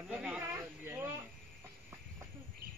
กันว่ามี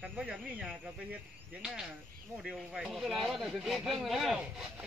กันว่าอยากมีหยากับไปเฮ็ดเสียงหน้าโมเดลไว้เวลาว่าแต่ถึงเครื่องแล้ว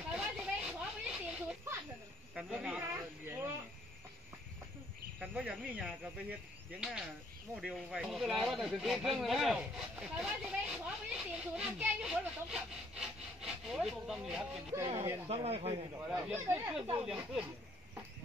แต่ว่าจะไปขอไปตีสูตรทอดเลยกันว่ามีกันว่าอยากมีหยากับไปเฮ็ดเสียงหน้าโมเดลไว้เวลาว่าแต่ถึงเครื่องแล้วแต่ว่าจะไปขอไปตีสูตรทำแกงอยู่บนบนโต๊ะกับต้องไล่ใครเนี่ยเลี้ยงขึ้นขึ้นเลี้ยงขึ้น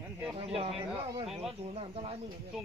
งั้นเห็นเลี้ยงขึ้นให้ว่าตัวน้ำก็ไหลมือส่ง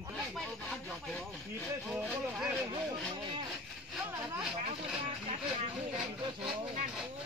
มีได้โชว์ก็ลงได้เลย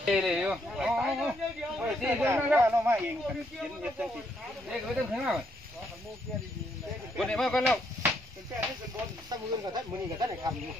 เอ้เลยอยู่อ๋อเฮ้ยที่ว่าเรามาเองกันเห็นเฮ็ดจังสิเอ้ก็ต้องถึงแล้ววันนี้มากันแล้วเป็นแค่นี้เป็นบนตะมือกับท่านมือนี่กับท่านไอ้คำอยู่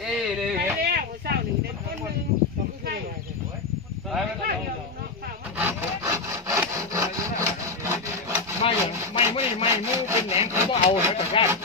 เอ้เลยไปแล้วเศร้าหนึ่งเด็กคนหนึ่งใช่ ไม่ ไม่ไม่มูเป็นแหนงเขาก็เอาให้กับญาติ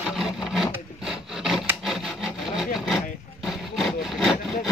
แล้วเรียกใครผู้เกิดเป็นนั่นเด้อ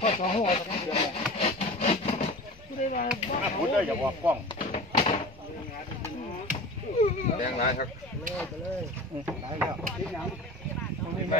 พ่อสองหัวพูดได้อย่าว่ากล้องแดงหลายครับได้แล้วคิดหยังไม่กี่ท่าทั้ง ขาใช่ไหม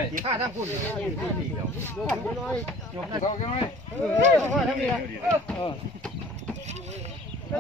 เออทั้งนี้เออ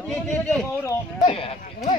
จีจีจีโอ้ดอกเฮ้ย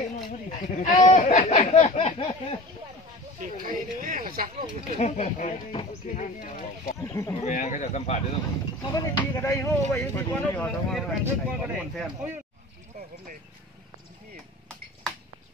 แม่ก็จะสัมผัสได้ต้องเขาไม่ได้จีก็ได้โอ้ไปยังสิก่อนเนาะเฮ็ดการเฮ็ดก่อนก็ได้แทนก็ผมเลยที่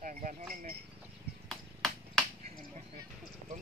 ต่างบ้านเฮานั่นแหล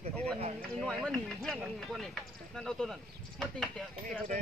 ะผมก็สิได้หน่วยมันหนีเที่ยงกันคนนี้นั่นเอาตัวนั้นมาตีเตะผมก็ได้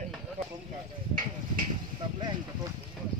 ผมก็ตับแรงกับผม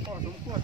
พอสมควร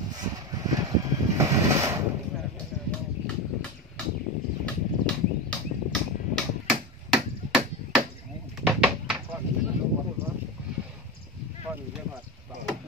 ข้อนี้เรียกว่า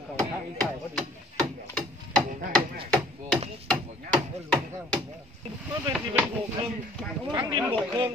ของทางอีสานก็ดี มันเป็นที่เป็นโบกเค รึ่งทั้งดินโบกเครื่อง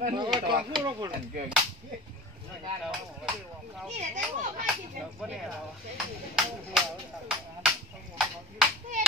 มันก็กองคู่เราคนนี่แหละได้หัวมาสิเฮ็ด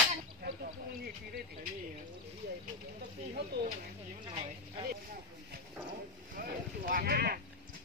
กัน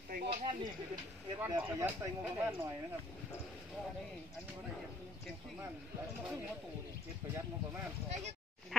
ใส่งบนี่เฮ็บประหยัดใส่งบประมาณหน่อยนะครับนี่อันนี้มันเก็บประมาณเก็บประหยัดงบประมาณ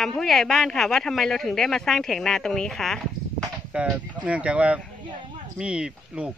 ามผู้ใหญ่บ้านค่ะ ว่าทำไมเราถึงได้มาสร้างเถียงนาตรงนี้คะก็เนื่องจากว่ามีลูก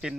เป็น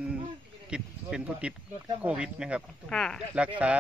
ติดเป็นผู้ติดโควิดนะครับ ค่ะ รักษา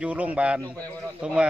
อยู่โรงพยาบาลผมว่า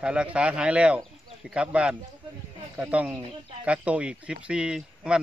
ถ้ารักษาหายแล้วสิกลับบ้าน ก็ต้องกักตัวอีก 14 วัน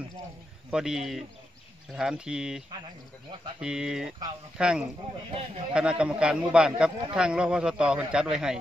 พอดี สถานที่ที่ทางคณะกรรมการหมู่บ้านกับทางรพสตเพิ่นจัดไว้ให้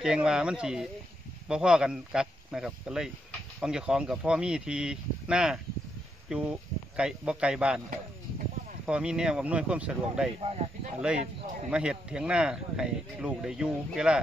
เกรงว่ามันสิบ่พ่อกันกักนะครับ ก็เลยของเจ้าของกับพ่อมีทีหน้าอยู่ไกลบ่ไกลบ้านครับพ่อมีเนี่ยอำนวยความสะดวกได้ก็เลยมาเห็ดเถียงหน้าให้ลูกได้อยู่เวลา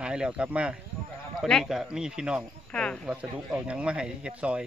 หายแล้วกลับมา พอดีก็มีพี่น้องค่ะเอาวัสดุเอาหยังมาให้เห็ดซอย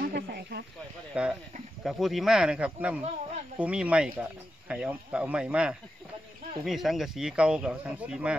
ต้องไปใส่คะก็กับผู้ที่มานะครับนำผู้มีไม้ก็ให้เอาก็เอาไม้มาผู้มีสังกะสีเก่าก็เอาสังกะสีมา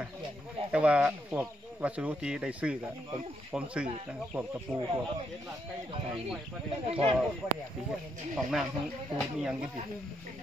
แต่ว่าพวกวัสดุที่ได้ซื้อก็ผมผมซื้อนะพวกตะปูพวกไอ้ท่อที่เฮ็ดของน้ำของปูนี่ยังจังซี่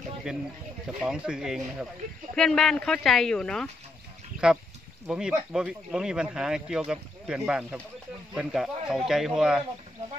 ก็จะเป็นเจ้าของซื้อเองนะครับ เพื่อนบ้านเข้าใจอยู่เนาะครับ บ่มีบ่มีบ่มีปัญหาเกี่ยวกับเพื่อนบ้านครับเพิ่นก็เข้าใจเพราะว่า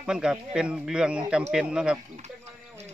มันก็เป็นเรื่องจำเป็นเนาะครับ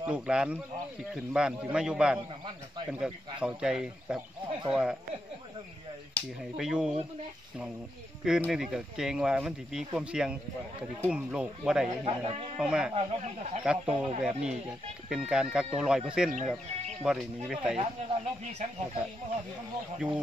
ลูกหลานสิขึ้นบ้านสิมาอยู่บ้านเพิ่นก็เข้าใจครับเพราะว่าสิให้ไปอยู่หม้องอื่นนี่สิก็เกรงว่ามันสิมีความเสี่ยงก็สิคุ้มโรคบ่ได้อย่างนี้นะครับเพราะมากักตัวแบบนี้จะเป็นการกักตัว100%นะครับ บ่ได้หนีไปไสแล้วก็อยู่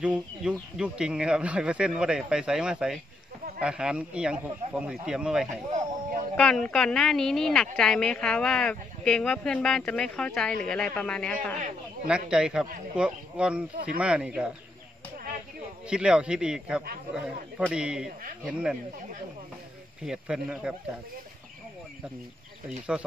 อยู่อยู่อยู่จริงนะครับร้อยเปอร์เซ็นต์ว่าได้ไปใส่มาใส่อาหารอีหยังผมผมสิเตรียมมาไว้ให้ก่อนก่อนหน้านี้นี่หนักใจไหมคะ ว่าเกรงว่าเพื่อนบ้านจะไม่เข้าใจหรืออะไรประมาณเนี้ยค่ะ นักใจครับกลัวก่อนสิมานี่ก็คิดแล้วคิดอีกครับเอ่อพอดีเห็นนั่นเพจเพิ่นนะครับจากท่านอดีตสส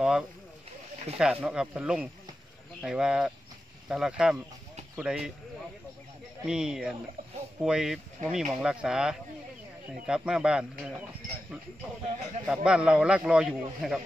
ทุกชาติเนาะครับเพิ่นลง ให้ว่าตารคามผู้ใดมีอันป่วยว่ามีหมองรักษาให้กลับมาบ้านเออกลับบ้านเรารักรออยู่นะครับ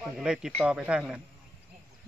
เพิ่นก็เลยติดต่อไปทางนั้น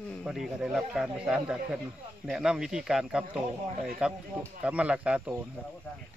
อืมพอดีก็ได้รับการประสานจากเพื่อนแนะนำวิธีการกลับโตวไปกลับกลับมารักษาโตวนะครับ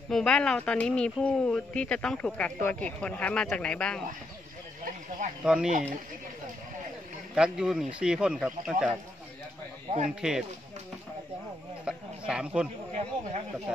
หมู่บ้านเราตอนนี้มีผู้ที่จะต้องถูกกักตัวกี่คนคะมาจากไหนบ้าง ตอนนี้กักอยู่นี่สี่คนครับมาจาก กรุงเทพสสามคนแล้วก็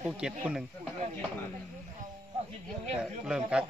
ภูเก็ตคนหนึ่งก็เริ่มกัก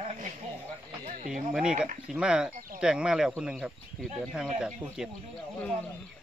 ปีมื้อนี้ก็สิมาแจ้งมาแล้วคนหนึ่งครับที่เดินทางมาจากภูเก็ตอืม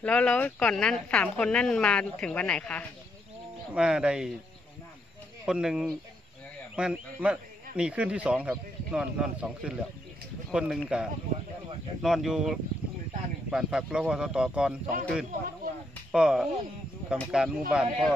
แล้วแล้วก่อนนั้นสามคนนั่นมาถึงวันไหนคะ มาได้คนหนึ่งมามานี่ขึ้นที่สองครับ นอนนอนสองคืนแล้ว คนหนึ่งกับนอนอยู่ บ้านพักแล้วพอสตอกรสองคืนก็กรรมการหมู่บ้านก็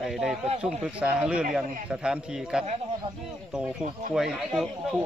ได้ได้ประชุมปรึกษาหารือเรียงสถานที่กักโตผู้ป่วยผู้ผู้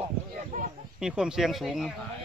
มีความเสี่ยงสูง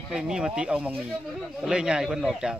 เลยมีมติเอามองนี้ก็เลยย้ายเพิ่นออกจาก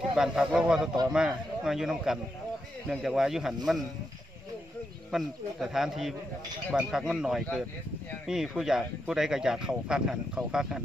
ที่บ้านพักแล้วพอสตอมามาอยู่น้กัน เนื่องจากว่าอยู่หันมันมันสถานที่บ้านพักมันหน่อยเกินมีผู้อยากผู้ใดก็อยากเข้าพักหันเข้าพักหัน